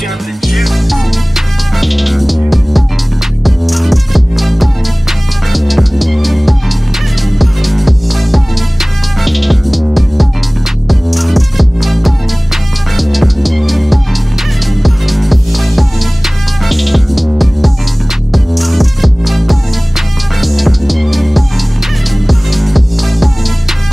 got the juice.